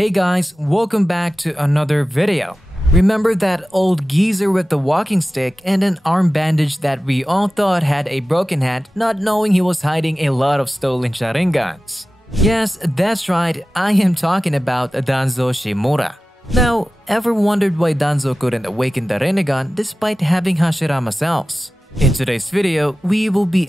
Hey guys, welcome back to another video. Remember that old geezer with the walking stick and an arm bandage that we all thought had a broken hand not knowing he was hiding a lot of stolen Sharingans? Yes, that's right, I am talking about Danzo Shimura. Now, ever wondered why Danzo couldn't awaken the Rinnegan despite having Hashirama cells? In today's video, we will be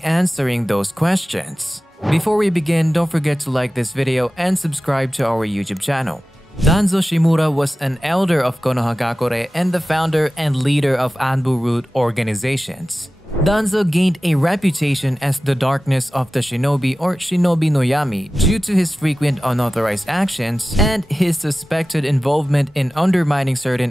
answering those questions. Before we begin, don't forget to like this video and subscribe to our YouTube channel. Danzo Shimura was an elder of Konohagakure and the founder and leader of Anbu Root organizations. Danzo gained a reputation as the darkness of the shinobi or shinobi no yami due to his frequent unauthorized actions and his suspected involvement in undermining certain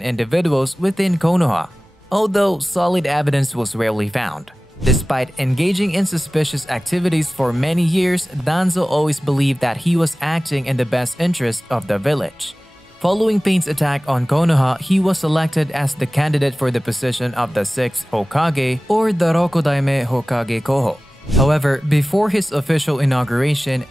individuals within Konoha, although solid evidence was rarely found. Despite engaging in suspicious activities for many years, Danzo always believed that he was acting in the best interest of the village. Following Pain's attack on Konoha, he was selected as the candidate for the position of the 6th Hokage or the Rokudaime Hokage Koho. However, before his official inauguration,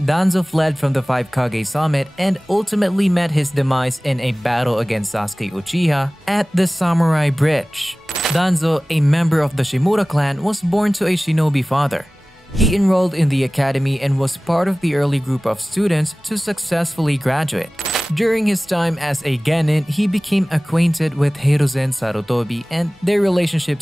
Danzo fled from the 5 Kage summit and ultimately met his demise in a battle against Sasuke Uchiha at the Samurai Bridge. Danzo, a member of the Shimura clan, was born to a shinobi father. He enrolled in the academy and was part of the early group of students to successfully graduate. During his time as a genin, he became acquainted with Hiruzen Sarutobi and their relationship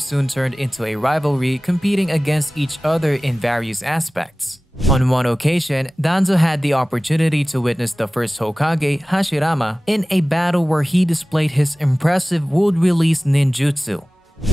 soon turned into a rivalry competing against each other in various aspects. On one occasion, Danzo had the opportunity to witness the first Hokage, Hashirama, in a battle where he displayed his impressive wood-release ninjutsu.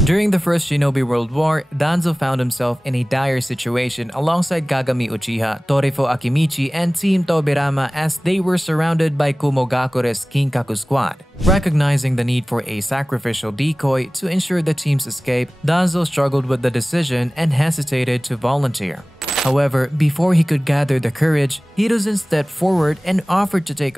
During the First Shinobi World War, Danzo found himself in a dire situation alongside Kagami Uchiha, Torifu Akimichi, and Team Tobirama as they were surrounded by Kumogakure's Kinkaku squad. Recognizing the need for a sacrificial decoy to ensure the team's escape, Danzo struggled with the decision and hesitated to volunteer. However, before he could gather the courage, Hiruzen stepped forward and offered to take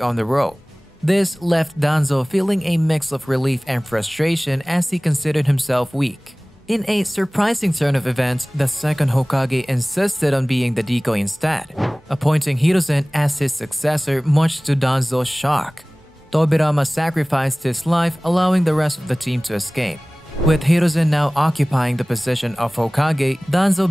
on the role. This left Danzo feeling a mix of relief and frustration as he considered himself weak. In a surprising turn of events, the second Hokage insisted on being the decoy instead, appointing Hiruzen as his successor much to Danzo's shock. Tobirama sacrificed his life allowing the rest of the team to escape. With Hiruzen now occupying the position of Hokage, Danzo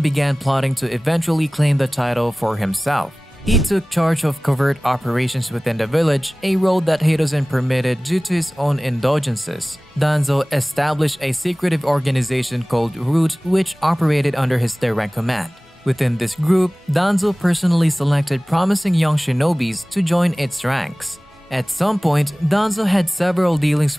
began plotting to eventually claim the title for himself. He took charge of covert operations within the village, a role that Hiruzen permitted due to his own indulgences. Danzo established a secretive organization called Root which operated under his direct command. Within this group, Danzo personally selected promising young shinobis to join its ranks. At some point, Danzo had several dealings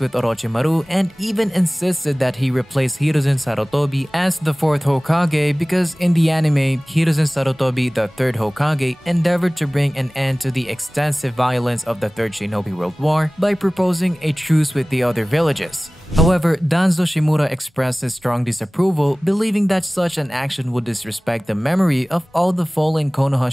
with Orochimaru and even insisted that he replace Hiruzen Sarutobi as the 4th Hokage because in the anime, Hiruzen Sarutobi, the 3rd Hokage, endeavored to bring an end to the extensive violence of the 3rd Shinobi World War by proposing a truce with the other villages. However, Danzo Shimura expressed his strong disapproval, believing that such an action would disrespect the memory of all the fallen Konoha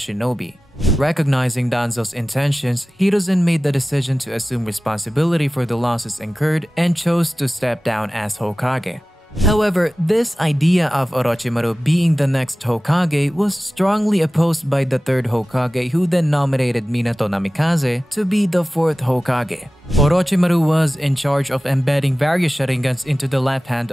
shinobi. Recognizing Danzo's intentions, Hiruzen made the decision to assume responsibility for the losses incurred and chose to step down as Hokage. However, this idea of Orochimaru being the next Hokage was strongly opposed by the third Hokage who then nominated Minato Namikaze to be the fourth Hokage. Orochimaru was in charge of embedding various Sharingans into the left hand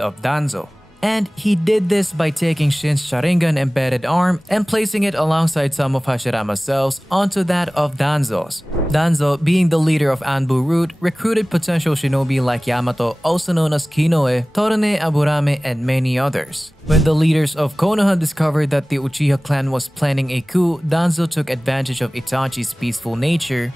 of Danzo. And he did this by taking Shin's Sharingan embedded arm and placing it alongside some of Hashirama's cells onto that of Danzo's. Danzo, being the leader of Anbu Root, recruited potential shinobi like Yamato, also known as Kinoe, Torune Aburame, and many others. When the leaders of Konoha discovered that the Uchiha clan was planning a coup, Danzo took advantage of Itachi's peaceful nature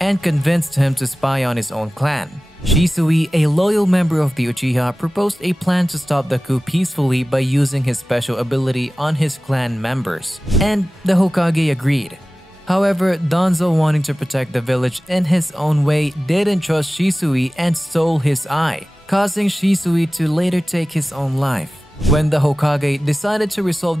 and convinced him to spy on his own clan. Shisui, a loyal member of the Uchiha, proposed a plan to stop the coup peacefully by using his special ability on his clan members, and the Hokage agreed. However, Danzo wanting to protect the village in his own way didn't trust Shisui and stole his eye, causing Shisui to later take his own life. When the Hokage decided to resolve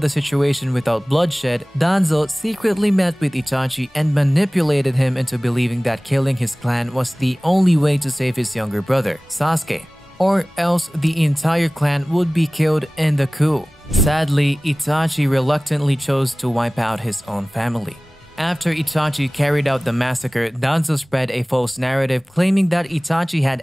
the situation without bloodshed, Danzo secretly met with Itachi and manipulated him into believing that killing his clan was the only way to save his younger brother, Sasuke, or else the entire clan would be killed in the coup. Sadly, Itachi reluctantly chose to wipe out his own family. After Itachi carried out the massacre, Danzo spread a false narrative claiming that Itachi had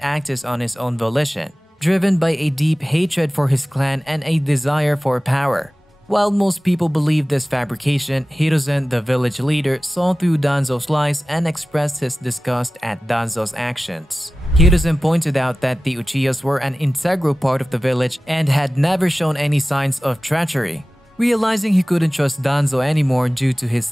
acted on his own volition, driven by a deep hatred for his clan and a desire for power. While most people believe this fabrication, Hiruzen, the village leader, saw through Danzo's lies and expressed his disgust at Danzo's actions. Hiruzen pointed out that the Uchihas were an integral part of the village and had never shown any signs of treachery. Realizing he couldn't trust Danzo anymore due to his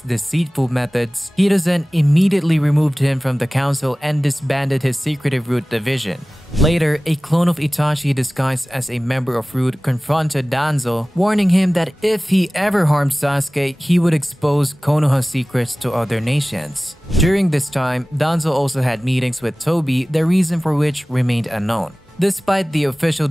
deceitful methods, Hiruzen immediately removed him from the council and disbanded his secretive Root division. Later, a clone of Itachi disguised as a member of Root confronted Danzo, warning him that if he ever harmed Sasuke, he would expose Konoha's secrets to other nations. During this time, Danzo also had meetings with Tobi, the reason for which remained unknown. Despite the official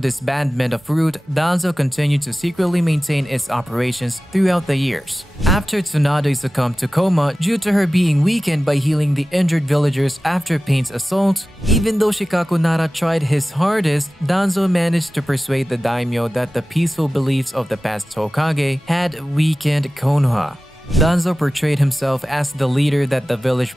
disbandment of Root, Danzo continued to secretly maintain its operations throughout the years. After Tsunade succumbed to coma due to her being weakened by healing the injured villagers after Pain's assault, even though Shikaku Nara tried his hardest, Danzo managed to persuade the daimyo that the peaceful beliefs of the past Hokage had weakened Konoha. Danzo portrayed himself as the leader that the village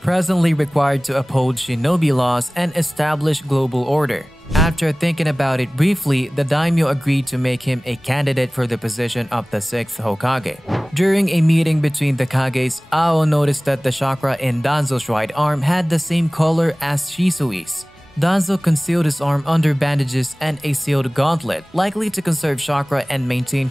presently required to uphold shinobi laws and establish global order. After thinking about it briefly, the daimyo agreed to make him a candidate for the position of the 6th Hokage. During a meeting between the Kages, Ao noticed that the chakra in Danzo's right arm had the same color as Shisui's. Danzo concealed his arm under bandages and a sealed gauntlet, likely to conserve chakra and maintain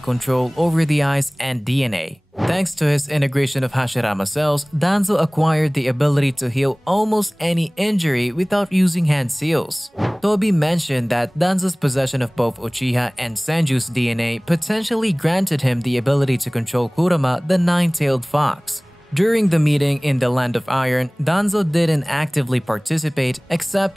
control over the eyes and DNA. Thanks to his integration of Hashirama cells, Danzo acquired the ability to heal almost any injury without using hand seals. Tobi mentioned that Danzo's possession of both Uchiha and Senju's DNA potentially granted him the ability to control Kurama, the nine-tailed fox. During the meeting in the Land of Iron, Danzo didn't actively participate except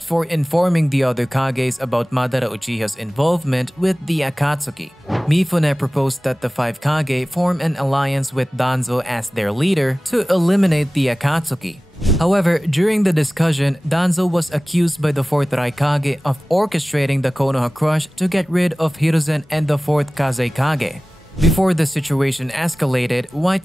for informing the other Kages about Madara Uchiha's involvement with the Akatsuki. Mifune proposed that the five Kage form an alliance with Danzo as their leader to eliminate the Akatsuki. However, during the discussion, Danzo was accused by the 4th Raikage of orchestrating the Konoha Crush to get rid of Hiruzen and the 4th Kazekage. Before the situation escalated, White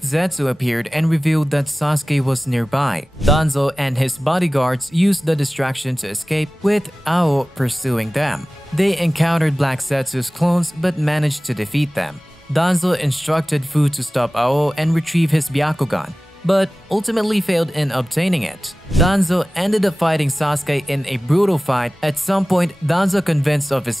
Zetsu appeared and revealed that Sasuke was nearby. Danzo and his bodyguards used the distraction to escape, with Ao pursuing them. They encountered Black Zetsu's clones but managed to defeat them. Danzo instructed Fu to stop Ao and retrieve his Byakugan, but ultimately failed in obtaining it. Danzo ended up fighting Sasuke in a brutal fight. At some point, Danzo, convinced of his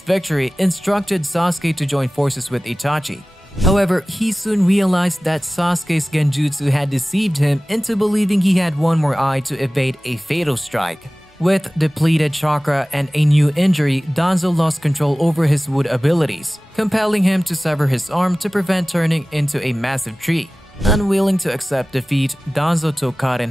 victory, instructed Sasuke to join forces with Itachi. However, he soon realized that Sasuke's genjutsu had deceived him into believing he had one more eye to evade a fatal strike. With depleted chakra and a new injury, Danzo lost control over his wood abilities, compelling him to sever his arm to prevent turning into a massive tree. Unwilling to accept defeat, Danzo took Karin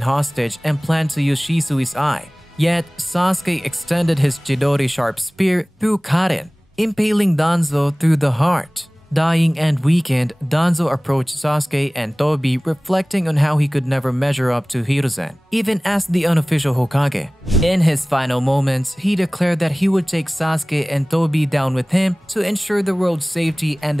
hostage and planned to use Shisui's eye. Yet, Sasuke extended his Chidori sharp spear through Karin, impaling Danzo through the heart. Dying and weakened, Danzo approached Sasuke and Tobi reflecting on how he could never measure up to Hiruzen, even as the unofficial Hokage. In his final moments, he declared that he would take Sasuke and Tobi down with him to ensure the world's safety and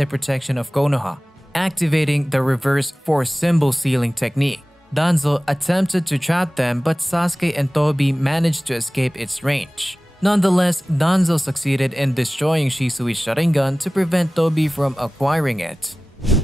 the protection of Konoha, activating the reverse force symbol sealing technique. Danzo attempted to trap them but Sasuke and Tobi managed to escape its range. Nonetheless, Danzo succeeded in destroying Shisui's Sharingan to prevent Tobi from acquiring it.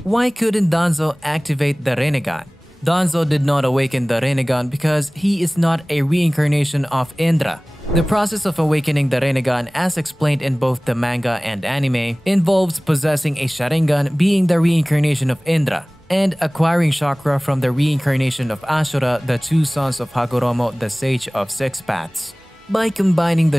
Why couldn't Danzo activate the Rinnegan? Danzo did not awaken the Rinnegan because he is not a reincarnation of Indra. The process of awakening the Rinnegan as explained in both the manga and anime involves possessing a Sharingan being the reincarnation of Indra and acquiring chakra from the reincarnation of Ashura, the two sons of Hagoromo, the sage of six paths. By combining the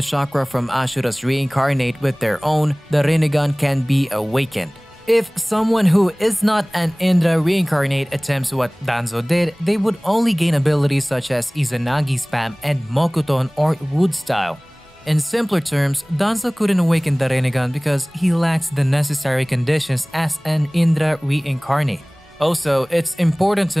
chakra from Ashura's reincarnate with their own, the Rinnegan can be awakened. If someone who is not an Indra reincarnate attempts what Danzo did, they would only gain abilities such as Izanagi spam and Mokuton or Wood style. In simpler terms, Danzo couldn't awaken the Rinnegan because he lacks the necessary conditions as an Indra reincarnate. Also, it's important to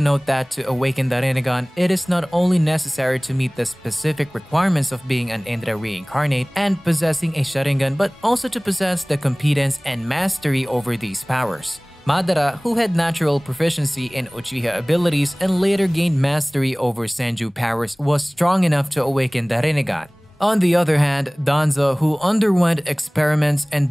note that to awaken the Rinnegan, it is not only necessary to meet the specific requirements of being an Indra reincarnate and possessing a Sharingan, but also to possess the competence and mastery over these powers. Madara, who had natural proficiency in Uchiha abilities and later gained mastery over Senju powers, was strong enough to awaken the Rinnegan. On the other hand, Danzo, who underwent experiments and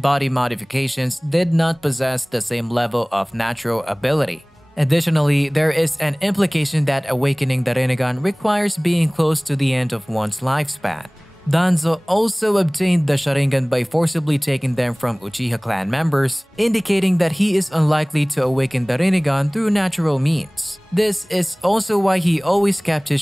body modifications, did not possess the same level of natural ability. Additionally, there is an implication that awakening the Rinnegan requires being close to the end of one's lifespan. Danzo also obtained the Sharingan by forcibly taking them from Uchiha clan members, indicating that he is unlikely to awaken the Rinnegan through natural means. This is also why he always kept his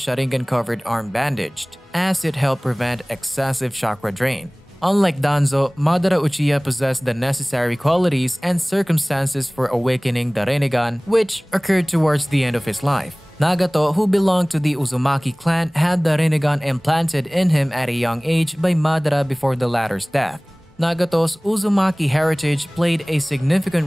Sharingan-covered arm bandaged, as it helped prevent excessive chakra drain. Unlike Danzo, Madara Uchiha possessed the necessary qualities and circumstances for awakening the Rinnegan, which occurred towards the end of his life. Nagato, who belonged to the Uzumaki clan, had the Rinnegan implanted in him at a young age by Madara before the latter's death. Nagato's Uzumaki heritage played a significant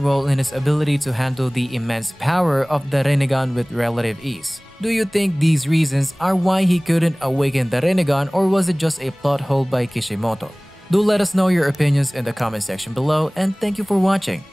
role in his ability to handle the immense power of the Rinnegan with relative ease. Do you think these reasons are why he couldn't awaken the Rinnegan or was it just a plot hole by Kishimoto? Do let us know your opinions in the comment section below and thank you for watching.